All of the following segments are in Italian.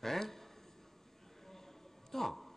Eh? No.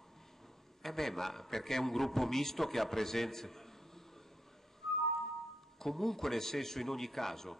Eh beh, ma perché è un gruppo misto che ha presenza. Comunque nel senso in ogni caso.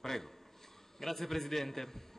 Prego. Grazie Presidente.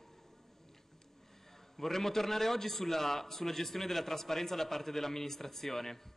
Vorremmo tornare oggi sulla, sulla gestione della trasparenza da parte dell'amministrazione.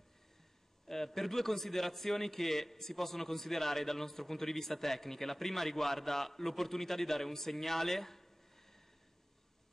Eh, per due considerazioni che si possono considerare dal nostro punto di vista tecniche. La prima riguarda l'opportunità di dare un segnale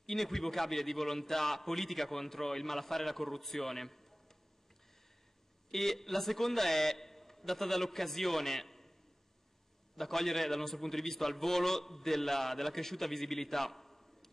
inequivocabile di volontà politica contro il malaffare e la corruzione. E la seconda è data dall'occasione da cogliere dal nostro punto di vista al volo della, della cresciuta visibilità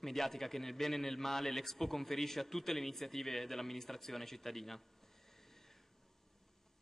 mediatica che nel bene e nel male l'Expo conferisce a tutte le iniziative dell'amministrazione cittadina.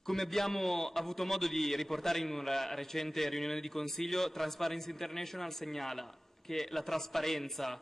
Come abbiamo avuto modo di riportare in una recente riunione di Consiglio, Transparency International segnala che la trasparenza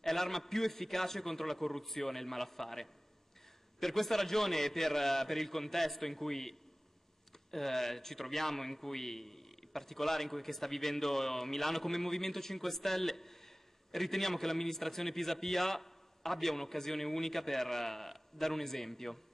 è l'arma più efficace contro la corruzione e il malaffare. Per questa ragione e per, per il contesto in cui eh, ci troviamo, in cui particolare in cui, sta vivendo Milano, come Movimento 5 Stelle riteniamo che l'amministrazione Pisapia abbia un'occasione unica per uh, dare un esempio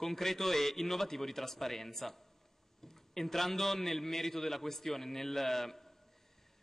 concreto e innovativo di trasparenza. Entrando nel merito della questione, nel,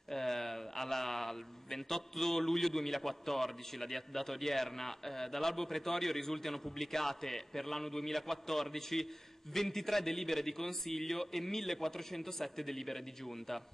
eh, alla, al 28 luglio 2014, la data odierna, eh, dall'Albo Pretorio risultano pubblicate per l'anno 2014 23 delibere di Consiglio e 1407 delibere di Giunta.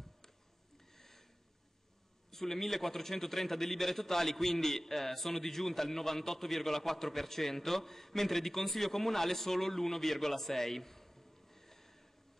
Sulle 1430 delibere totali, quindi, eh, sono di Giunta il 98,4%, mentre di Consiglio Comunale solo l'1,6%.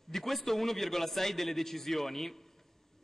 Di questo 1,6 delle decisioni,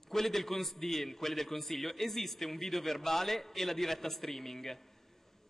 quelle del, di, quelle del, Consiglio, esiste un video verbale e la diretta streaming.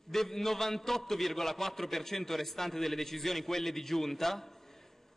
Del 98,4% restante delle decisioni, quelle di Giunta,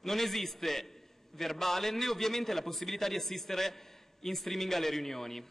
non esiste verbale né ovviamente la possibilità di assistere in streaming alle riunioni.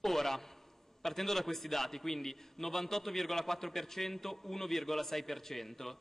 Ora, partendo da questi dati, quindi 98,4%, 1,6%,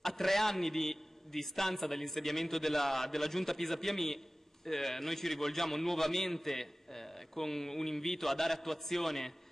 a tre anni di distanza dall'insediamento della, della Giunta Pisa-Piami eh, noi ci rivolgiamo nuovamente eh, con un invito a dare attuazione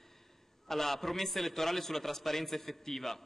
alla promessa elettorale sulla trasparenza effettiva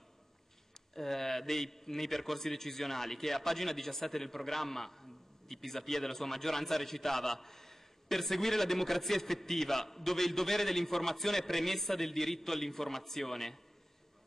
eh, dei, nei percorsi decisionali, che a pagina 17 del programma di Pisapia e della sua maggioranza recitava perseguire la democrazia effettiva, dove il dovere dell'informazione è premessa del diritto all'informazione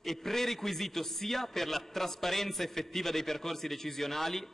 e prerequisito sia per la trasparenza effettiva dei percorsi decisionali,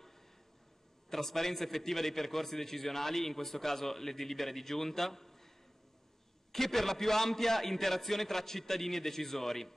trasparenza effettiva dei percorsi decisionali, in questo caso le delibere di giunta, che per la più ampia interazione tra cittadini e decisori.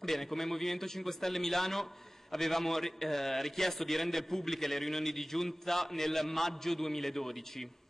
Bene, come Movimento 5 Stelle Milano avevamo eh, richiesto di rendere pubbliche le riunioni di giunta nel maggio 2012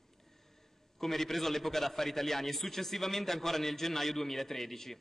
come ripreso all'epoca da Affari Italiani, e successivamente ancora nel gennaio 2013.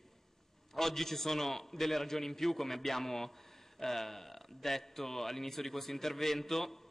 Oggi ci sono delle ragioni in più, come abbiamo eh, detto all'inizio di questo intervento,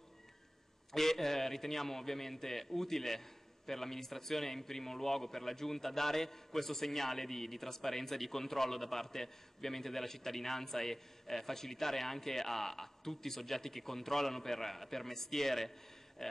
e eh, riteniamo ovviamente utile per l'amministrazione in primo luogo per la Giunta dare questo segnale di, di trasparenza e di controllo da parte ovviamente della cittadinanza e eh, facilitare anche a, a, tutti i soggetti che controllano per, per mestiere eh,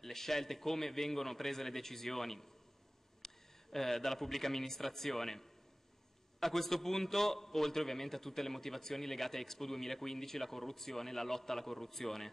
le scelte, come vengono prese le decisioni eh, dalla pubblica amministrazione. A questo punto, oltre ovviamente a tutte le motivazioni legate a Expo 2015, la corruzione, la lotta alla corruzione.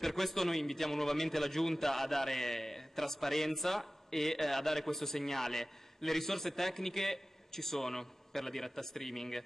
Per questo noi invitiamo nuovamente la Giunta a dare trasparenza e eh, a dare questo segnale. Le risorse tecniche ci sono per la diretta streaming.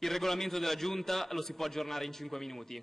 Il regolamento della Giunta lo si può aggiornare in 5 minuti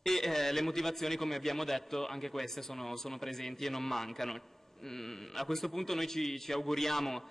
e eh, le motivazioni, come abbiamo detto, anche queste sono, sono presenti e non mancano. Mm, a questo punto noi ci, ci auguriamo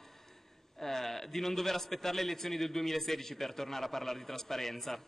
eh, di non dover aspettare le elezioni del 2016 per tornare a parlare di trasparenza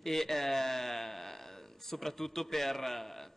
e eh, soprattutto per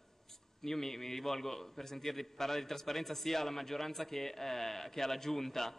io mi, mi, rivolgo per sentirli parlare di trasparenza sia alla maggioranza che, eh, che alla Giunta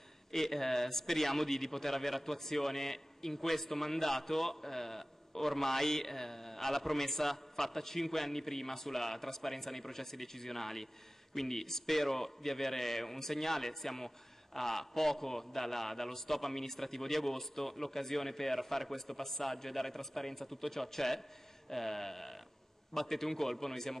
e eh, speriamo di, di, poter avere attuazione in questo mandato eh, ormai eh, alla promessa fatta cinque anni prima sulla trasparenza nei processi decisionali. Quindi spero di avere un segnale, siamo a poco dalla, dallo stop amministrativo di agosto, l'occasione per fare questo passaggio e dare trasparenza a tutto ciò c'è, eh, battete un colpo, noi siamo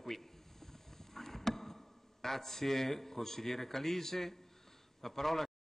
qui. Grazie consigliere Calise. La parola